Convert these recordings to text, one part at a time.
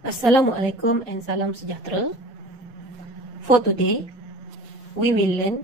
Assalamualaikum and salam sejahtera. For today, we will learn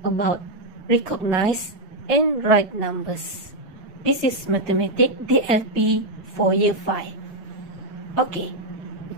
about recognize and write numbers. This is Mathematics DLP for Year 5. Okay,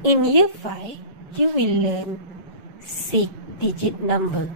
in Year 5, you will learn 6-digit number.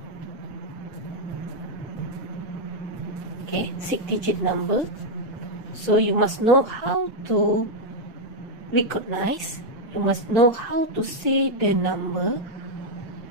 Okay, 6-digit number. So you must know how to recognize. You must know how to say the number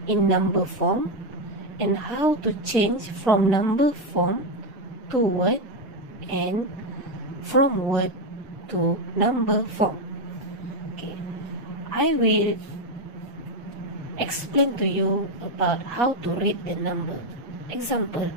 in number form and how to change from number form to word and from word to number form. Okay, I will explain to you about how to read the number. Example.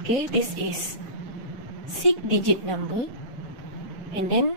Okay, this is six digit number. And then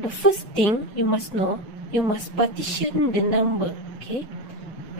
the first thing you must know you must partition the number okay?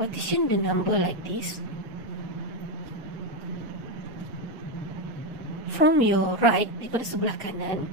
Partition the number like this. From your right daripada sebelah kanan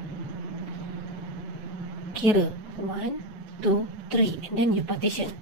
kira one two three and then you partition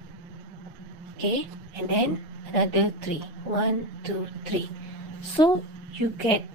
okay? And then another three one two three. So you get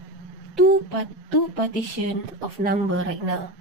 two part two partition of number right now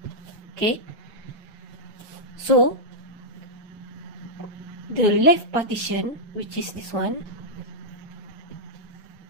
okay so the left partition, which is this one,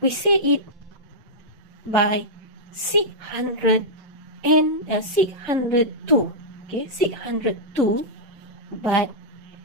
we say it by 600 and uh, 602. Okay, 602, but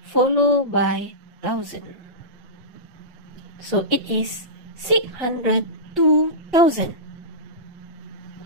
followed by 1000. So it is 602,000.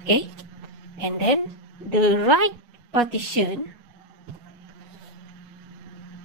Okay, and then the right partition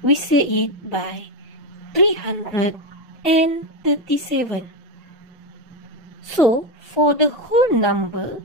we say it by 337. So, for the whole number,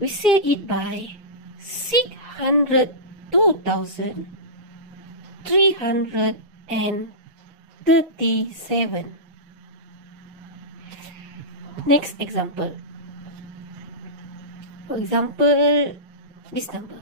we say it by 602,337. Next example. For example, this number.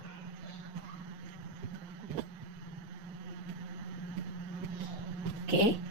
Okay.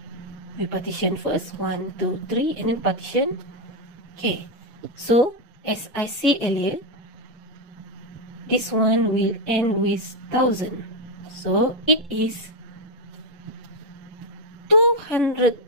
We partition first. One, two, three. And then partition. Okay. So, as I earlier, this one will end with thousand. So, it is 200,000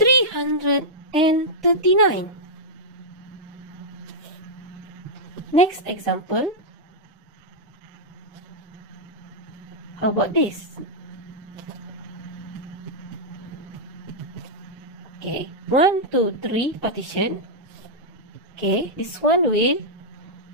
339. Next example. How about this? Okay, one, two, three partition. Okay, this one will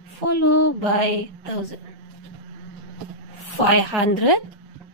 follow by thousand. Five hundred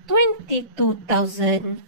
twenty-two thousand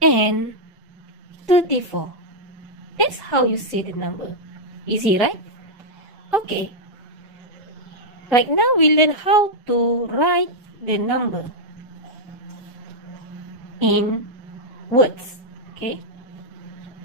and thirty-four. That's how you say the number. Easy, right? Okay. Right now, we learn how to write the number in words. Okay.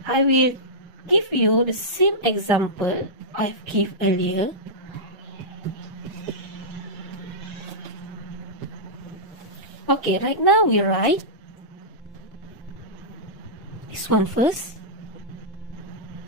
I will give you the same example I've give earlier. Okay, right now we write this one first.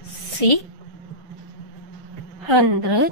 Six hundred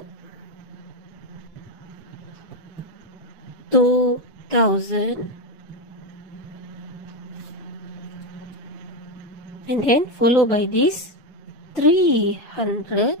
two thousand. And then followed by this three hundred.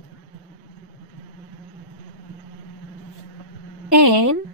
And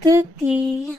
thirty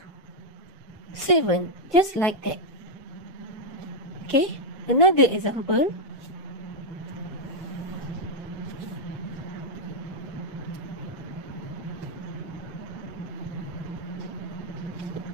seven just like that. Okay another example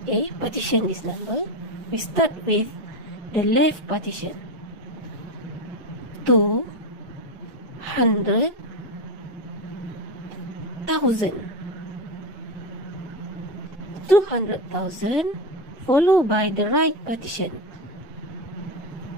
Okay, partition this number. We start with the left partition. Two hundred thousand. Two hundred thousand followed by the right partition.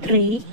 Three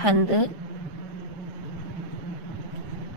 hundred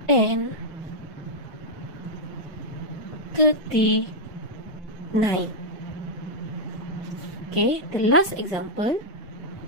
and thirty nine. Okay, the last example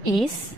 is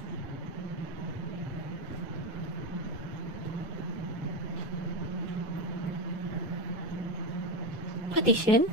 partition.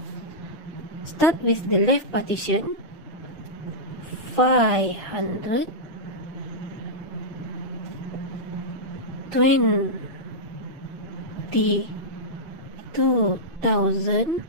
Start with the left partition. Five hundred twenty two thousand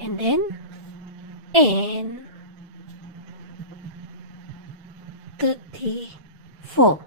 and then and 34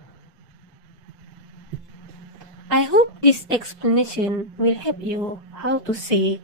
I hope this explanation will help you how to say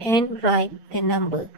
and write the number.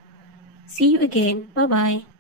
See you again. Bye bye.